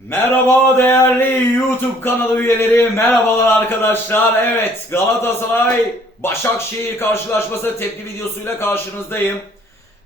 Merhaba değerli YouTube kanalı üyeleri, merhabalar arkadaşlar. Evet Galatasaray Başakşehir karşılaşması tepki videosuyla karşınızdayım.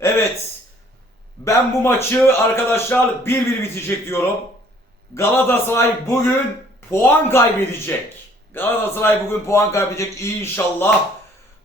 Evet ben bu maçı arkadaşlar 1-1 bitecek diyorum. Galatasaray bugün puan kaybedecek. Galatasaray bugün puan kaybedecek inşallah.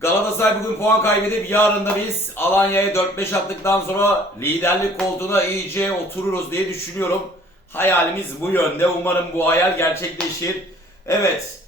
Galatasaray bugün puan kaybedip yarın da biz Alanya'ya 4-5 attıktan sonra liderlik koltuğuna iyice otururuz diye düşünüyorum. Hayalimiz bu yönde. Umarım bu hayal gerçekleşir. Evet.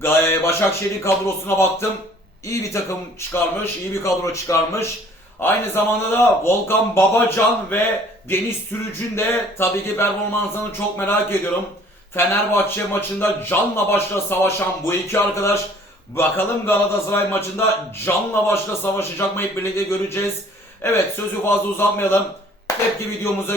Ga- Başakşehir'in kadrosuna baktım. İyi bir takım çıkarmış, iyi bir kadro çıkarmış. Aynı zamanda da Volkan Babacan ve Deniz Türüc'ün de tabii ki performansını çok merak ediyorum. Fenerbahçe maçında canla başla savaşan bu iki arkadaş bakalım Galatasaray maçında canla başla savaşacak mı hep birlikte göreceğiz. Evet sözü fazla uzatmayalım. Tepki videomuza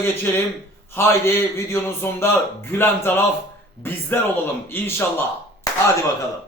geçelim. Haydi videonun sonunda gülen taraf bizler olalım inşallah. Hadi bakalım.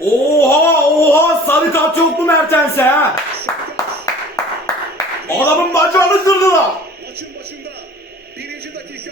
Oha oha sarı kart yok mu Mertens'e ha? Adamın bacağını kırdılar. Maçın başında birinci dakika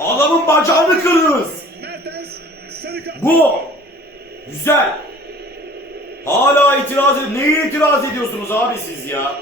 Adamın bacağını kırdınız. Mertens sarı kart. Bu. Güzel. Hala itiraz ediyor. Neye itiraz ediyorsunuz abi siz ya?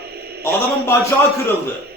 Adamın bacağı kırıldı.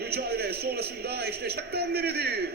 Mücadele sonrasında eşleşmekten denedi.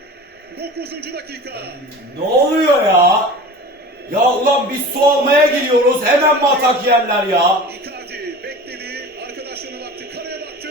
9. dakika. Ne oluyor ya? Ya ulan biz su almaya geliyoruz. Hemen mi atak yerler ya? Icardi bekledi. Arkadaşlarına baktı. Kaleye baktı.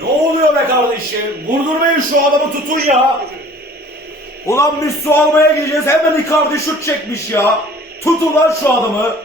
Ne oluyor be kardeşim? Vurdurmayın şu adamı tutun ya. Ulan biz su almaya gideceğiz. Hemen Icardi şut çekmiş ya. Tutun lan şu adamı.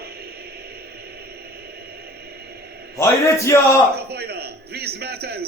Hayret ya. Kafayla.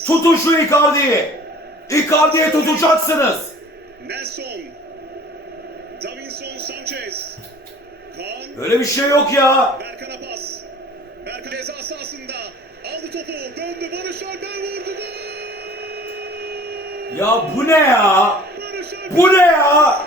Tutun şu Icardi'yi. Icardi'ye tutacaksınız. Nelson. Davinson Sanchez. Kaan. Böyle bir şey yok ya. Berkan'a pas. Berkan ceza sahasında. Aldı topu. Döndü. Barış Alper vurdu. Ya bu ne ya? Bu ne ya?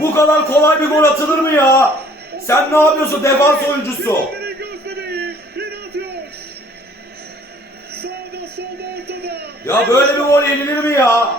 Bu kadar kolay bir gol atılır mı ya? Sen ne yapıyorsun defans oyuncusu? Ya böyle bir gol yenilir mi ya?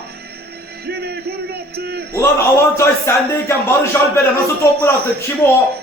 Yine golünü attı. Ulan avantaj sendeyken Barış Alper'e nasıl top bıraktı? Kim o?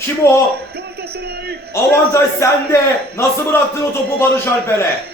Kim o? Galatasaray. Avantaj sende. Nasıl bıraktın o topu Barış Alper'e?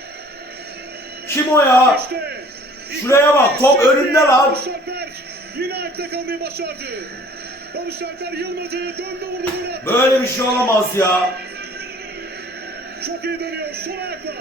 Kim o ya? İşte. Şuraya bak, top önünde lan. Barış Alper yine ayakta kalmayı başardı. Barış Alper yılmadı. Döndü vurdu. Böyle bir şey olamaz ya. Çok iyi dönüyor. Sol.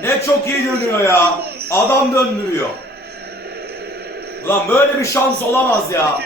Ne çok iyi dönüyor ya. Adam döndürüyor. Ulan böyle bir şans olamaz ya.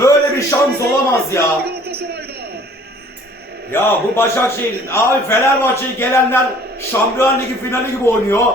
Böyle bir şans olamaz ya. Ya bu Başakşehir, abi Fenerbahçe'ye gelenler Şampiyon Ligi finali gibi oynuyor.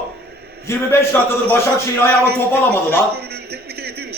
25 dakikadır Başakşehir ayağına top alamadı lan.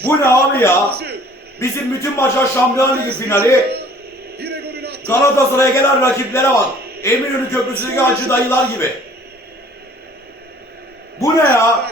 Bu ne abi ya? Bizim bütün maçlar Şampiyon Ligi finali. Galatasaray'a gelen rakiplere bak. Eminönü Köprüsü'ndeki acı dayılar gibi. Bu ne ya?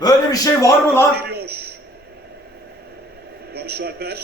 Böyle bir şey var mı lan? Barış Alper.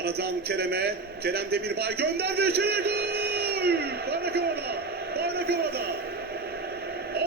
Aradan Kerem'e. Kerem Demirbay gönderdi içeriye gol. Bayrak havada. Bayrak havada.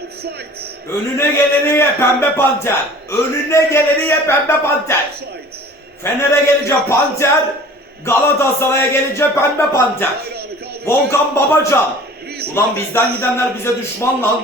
Outside. Önüne geleni ye pembe panter. Önüne geleni ye pembe panter. Outside. Fener'e gelince panter. Galatasaray'a gelince pembe panter. Volkan Babacan. Ulan bizden gidenler bize düşman lan.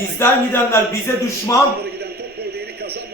Bizden gidenler bize düşman.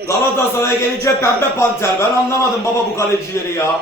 Galatasaray'a gelince pembe panter. Ben anlamadım baba bu kalecileri ya.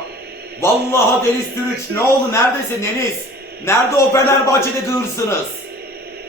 Vallahi Deniz Türüç ne oldu? Neredesin Deniz? Nerede o Fenerbahçe'deki hırsınız?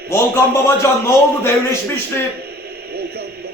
Volkan Babacan ne oldu? Devleşmişti. Volkan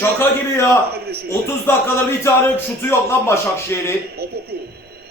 Şaka gibi ya. 30 dakikada bir tane şutu yok lan Başakşehir'in.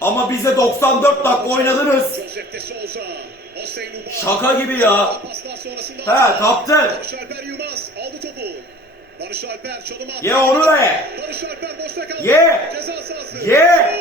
Ama bize 94 dakika oynadınız. Şaka gibi ya. He attı. Ye onu da ye. Ye.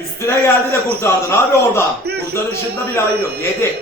Üstüne geldi de kurtardın abi oradan. Kurtarışında bile hayır yok. Yedi.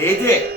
Yedi.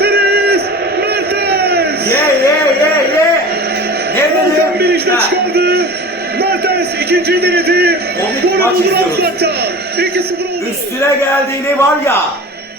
Deniz Mertens. Ye ye ye ye. Ne Volkan bir işte Ha, çıkardı. Mertens ikinciyi denedi. Komik Golü maç izliyoruz. uzakta. 2-0 oldu. Üstüne geldiğini var ya.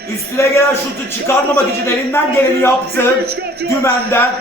Üstüne gelen şutu çıkarmamak için elinden geleni yaptı. Dümenden.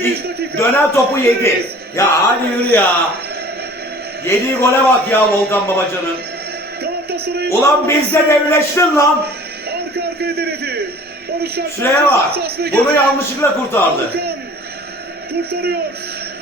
İlk Dönen topu yedi. Ya hadi yürü ya. Yediği gole bak ya Volkan Babacan'ın. Galatasaray'ın Ulan bizle devleştin lan. arka arkaya denedi. Şuraya bak. Bunu yanlışlıkla kurtardı. Kurtarıyor.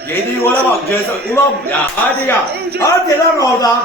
Yediği gole bak. Ceza. Ulan ya hadi ya. Hadi lan oradan.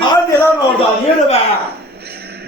Hadi lan oradan. Yürü be.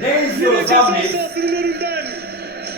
Ne izliyoruz lan biz?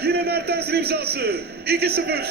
Yine Mertens'in imzası. 2-0.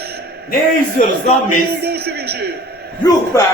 Ne izliyoruz lan biz? Yuh be!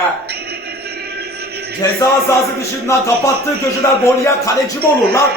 Ceza sahası dışından kapattığı köşeden gol yiyen kaleci mi olur lan?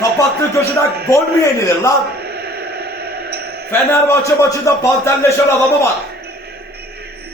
Kapattığı köşeden gol mü yenilir lan? Fenerbahçe maçında panterleşen adama bak.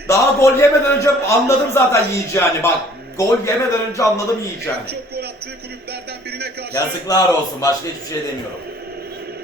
Daha gol yemeden önce anladım zaten yiyeceğini bak. Gol yemeden önce anladım yiyeceğini. Çok gol attığı kulüplerden birine karşı. Yazıklar olsun başka hiçbir şey demiyorum.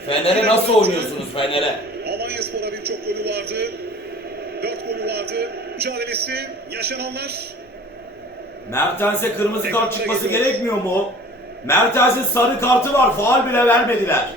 Fener'e nasıl oynuyorsunuz Fener'e? Alanya Spor'a birçok golü vardı. Dört golü vardı. Mücadelesi, yaşananlar. Mertens'e kırmızı kart çıkması gerekmiyor mu? Mertens'in sarı kartı var. Faal bile vermediler.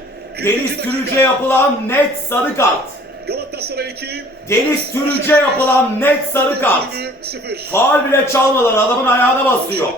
Deniz Türüce yapılan net sarı kart. Galatasaray 2. Deniz Türüce yapılan net sarı kart. 0. Faal bile çalmadan adamın ayağına basıyor.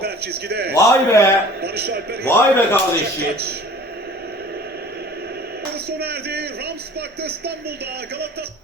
Vay be. Vay be kardeşim. Sona erdi. Rams Park'ta İstanbul'da Galatasaray.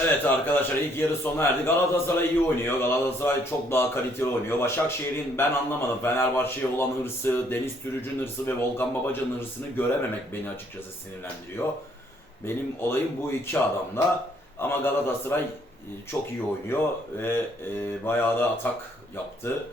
Evet arkadaşlar ilk yarı sona erdi. Galatasaray iyi oynuyor. Galatasaray çok daha kaliteli oynuyor. Başakşehir'in ben anlamadım. Fenerbahçe'ye olan hırsı, Deniz Türücü'nün hırsı ve Volkan Babacan'ın hırsını görememek beni açıkçası sinirlendiriyor. Benim olayım bu iki adamla. Ama Galatasaray e, çok iyi oynuyor ve e, bayağı da atak yaptı.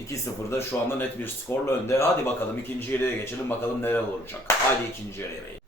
2-0'da şu anda net bir skorla önde. Hadi bakalım ikinci yarıya geçelim bakalım neler olacak. Hadi ikinci yarıya.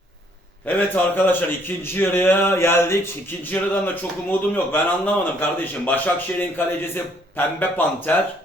Evet arkadaşlar ikinci yarıya geldik. İkinci yarıdan da çok umudum yok. Ben anlamadım kardeşim. Başakşehir'in kalecisi Pembe Panter.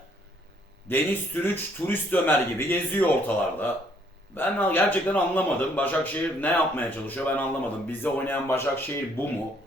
Deniz Türüç Turist Ömer gibi geziyor ortalarda. Ben gerçekten anlamadım. Başakşehir ne yapmaya çalışıyor ben anlamadım. Bize oynayan Başakşehir bu mu?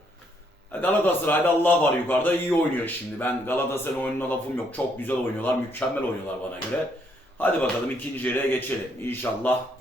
Galatasaray'da Allah var yukarıda iyi oynuyor şimdi. Ben Galatasaray'ın oyununa lafım yok. Çok güzel oynuyorlar. Mükemmel oynuyorlar bana göre. Hadi bakalım ikinci yarıya geçelim. İnşallah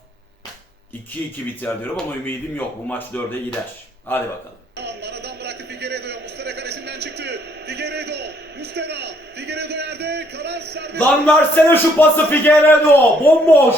2-2 biter diyorum ama ümidim yok. Bu maç 4'e gider. Hadi bakalım. Aradan bıraktı Figueiredo'ya. Mustera kalesinden çıktı. Figueiredo. Mustera. Figueiredo yerde. Karar serbest. Lan versene şu pası Figueiredo. Bomboş.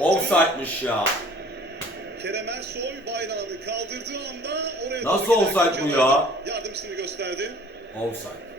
Offside'mış ya. Kerem Ersoy bayrağını kaldırdığı anda oraya Nasıl offside bu ya? Yardımcısını gösterdi. Offside.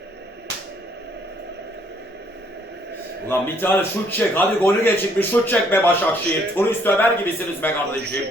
Ulan bir tane şut çek. Hadi golü geçik bir şut çek be Başakşehir. Turist Ömer gibisiniz be kardeşim.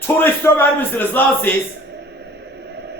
Turist Ömer misiniz lan siz?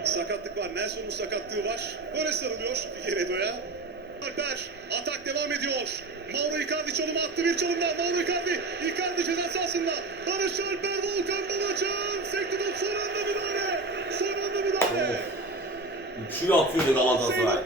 Sakatlık var. Nelson'un sakatlığı var. Böyle sarılıyor Figueiredo'ya. Alper atak devam ediyor. Mauro Icardi çalımı attı bir çalımda. Mauro Icardi. Icardi ceza sahasında. Barış Alper Volkan Babacan. Sekti top son anda müdahale. Son anda müdahale. Uçuyor atıyordu Galatasaray.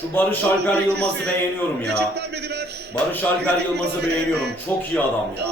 Şu Barış Alper Yılmaz'ı beğeniyorum ya. Barış Alper Yılmaz'ı beğeniyorum. Çok iyi adam ya.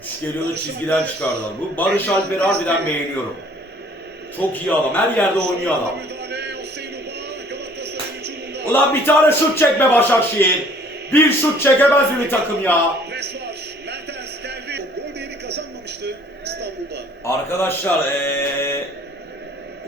Üç geliyordu çizgiden çıkardılar. Bu Barış Alper'i harbiden beğeniyorum. Çok iyi adam. Her yerde oynuyor adam. Ulan bir tane şut çekme Başakşehir. Bir şut çekemez bir takım ya? Arkadaşlar eee,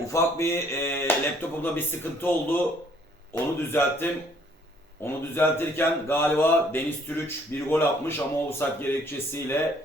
ufak bir eee, laptopumda bir sıkıntı oldu. Onu düzelttim. Onu düzeltirken galiba Deniz Türüç bir gol atmış ama offside gerekçesiyle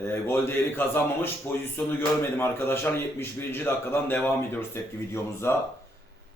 eee, gol değeri kazanmamış. Pozisyonu görmedim arkadaşlar. 71. dakikadan devam ediyoruz tepki videomuza.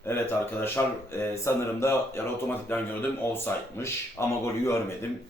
Evet arkadaşlar eee, sanırım da yani otomatikten gördüm offside'mış ama golü görmedim.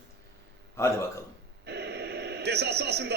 Hadi bakalım. Ceza sahasında.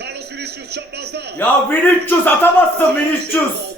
Carlos Vinicius çaprazda. Ya Vinicius atamazsın Vinicius.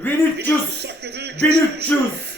Vinicius. sakladı. Vinicius.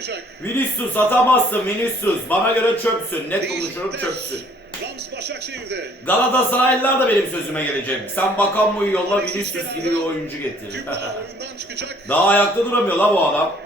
Kullanacak. Vinicius atamazsın Vinicius. Bana göre çöpsün. Net konuşuyorum çöpsün. Rams Başakşehir'de. Galatasaraylılar da benim sözüme gelecek. Sen bakan bu yolla Vinicius gibi bir oyuncu getir. Kübra oyundan çıkacak. Daha ayakta duramıyor la bu adam.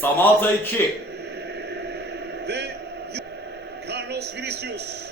Samalta 2. Ve Carlos Vinicius.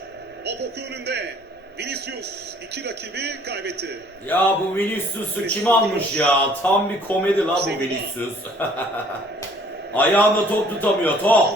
Opoku önünde. Vinicius iki rakibi kaybetti. Ya bu Vinicius'u kim almış ya? Tam bir komedi la bu Vinicius. Ayağında top tutamıyor top.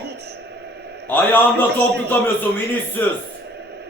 Ayağında top tutamıyorsun Vinicius.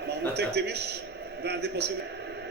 Mahmut Tekdemir verdi pasını.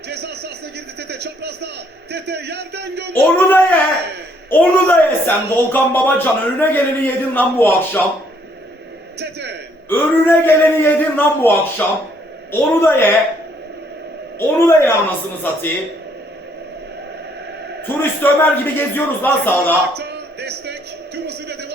Ceza sahasına girdi Tete çaprazda. Tete yerden gönderdi. Onu da ye. Onu da ye sen Volkan Babacan. Önüne geleni yedin lan bu akşam. Tete. Önüne geleni yedin lan bu akşam. Onu da ye. Onu da ye anasını satayım. Turist Ömer gibi geziyoruz lan sahada. Destek tüm hızıyla devam.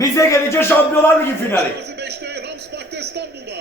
Bize gelince Şampiyonlar Ligi finali. Kırmızı 5'te Rams Park'ta İstanbul'da.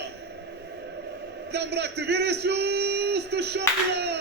Bıraktı Vinicius dışarıya.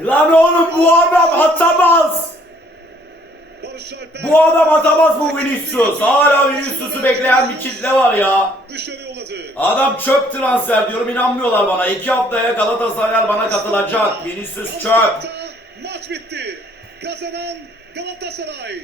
Lan oğlum bu adam atamaz. Bu adam atamaz bu Vinicius. Hala Vinicius'u bekleyen bir kitle var ya. Adam çöp transfer diyorum inanmıyorlar bana. İki haftaya Galatasaraylar bana katılacak. Vinicius çöp. Maç bitti. Kazanan Galatasaray.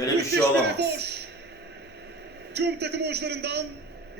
Öyle bir şey olamaz. Tüm takım oyuncularından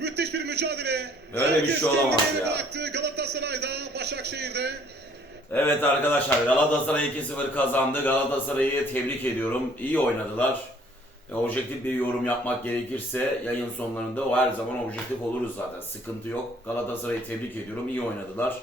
müthiş bir mücadele. Böyle bir şey olamaz ya. Bıraktı Galatasaray'da, Başakşehir'de. Evet arkadaşlar Galatasaray 2-0 kazandı. Galatasaray'ı tebrik ediyorum. İyi oynadılar. E, objektif bir yorum yapmak gerekirse yayın sonlarında o her zaman objektif oluruz zaten. Sıkıntı yok. Galatasaray'ı tebrik ediyorum. İyi oynadılar.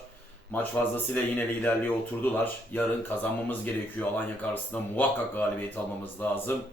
Maç fazlasıyla yine liderliğe oturdular. Yarın kazanmamız gerekiyor. Alanya karşısında muhakkak galibiyet almamız lazım.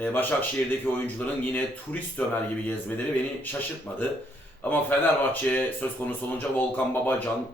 E, Başakşehir'deki oyuncuların yine turist Ömer gibi gezmeleri beni şaşırtmadı. Ama Fenerbahçe söz konusu olunca Volkan Babacan,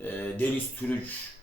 e, Deniz Türüç,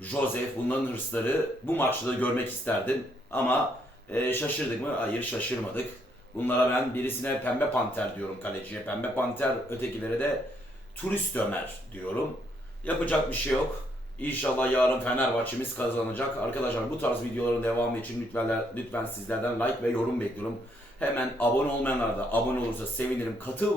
Joseph bunların hırsları bu maçta da görmek isterdim. Ama e, şaşırdık mı? Hayır şaşırmadık. Bunlara ben birisine Pembe Panter diyorum kaleciye. Pembe Panter ötekilere de Turist Ömer diyorum. Yapacak bir şey yok. İnşallah yarın Fenerbahçe'miz kazanacak. Arkadaşlar bu tarz videoların devamı için lütfen, lütfen sizlerden like ve yorum bekliyorum. Hemen abone olmayanlar da abone olursa sevinirim. Katıl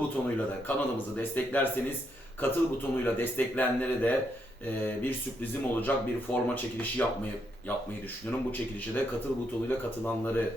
butonuyla da kanalımızı desteklerseniz katıl butonuyla destekleyenlere de e, bir sürprizim olacak. Bir forma çekilişi yapmayı yapmayı düşünüyorum. Bu çekilişe de katıl butonuyla katılanları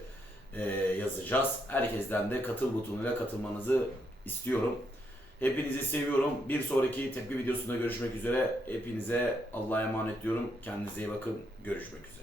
e, yazacağız. Herkesten de katıl butonuyla katılmanızı istiyorum. Hepinizi seviyorum. Bir sonraki tepki videosunda görüşmek üzere. Hepinize Allah'a emanet diyorum. Kendinize iyi bakın. Görüşmek üzere.